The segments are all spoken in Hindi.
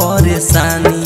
परेशानी।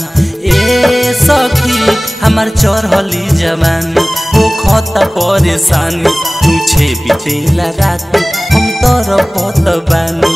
ए सखी, हमार चढ़ली जवानी हो खत परेशानी। तुझे बितेला रात हम तर पत बानी।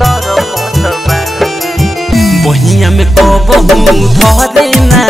बानी। बहिया में कबहू धरे ना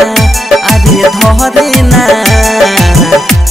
अरे धरे ना।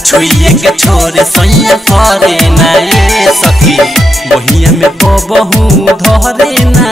छुइए के छोरे सैया करे ना ये सखी। बहिया में कबहू धरे ना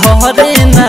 धरे ना।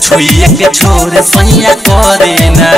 छुइए के छोरे सैया करे ना।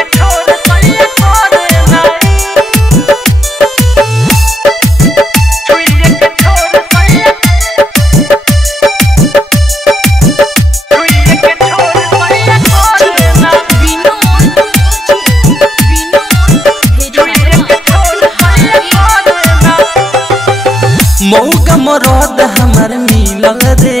हमार रे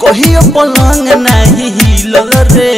कहियो पलंग नहीं हिलल रे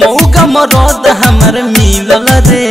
मौका मरद हमार मिलल रे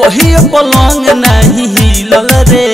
कहियो पलंग नहीं हिलल रे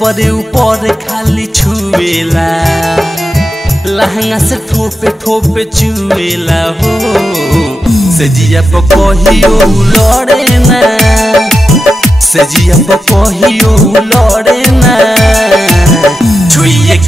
ऊपर ऊपर खाली छुएला। लहंगा से ठोपे ठोपे चुएला हो। से जिया पर कहियो लड़े ना। सजिया पर कहियो लड़े ना।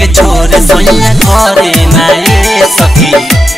के छोरे सैया करे ना ये सखी।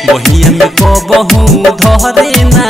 बहिया में को बहु धरे ना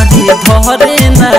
अरे धरे ना।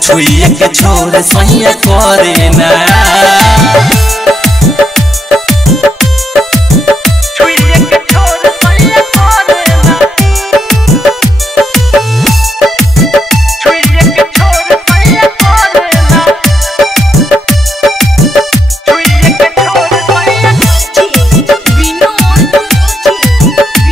छुइए के छोर सैया करे ना।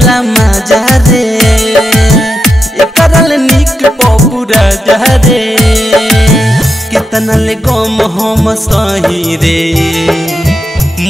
देवेला मज़ा रे एकरा निक पपुरा जा रे कितना ले गम हम सही रे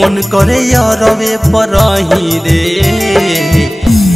मन करे यारवे परही रे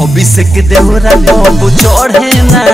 अभिषेक देवरा कब चढ़े ना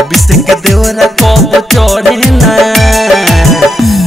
अभिषेक देवरा कब चढ़े ना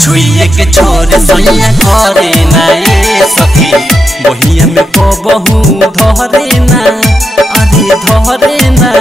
छुइए के छोरे सैया बहू धरे ना अरे धरे ना।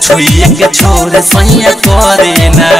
छुइया के छोड़ सैया करे ना।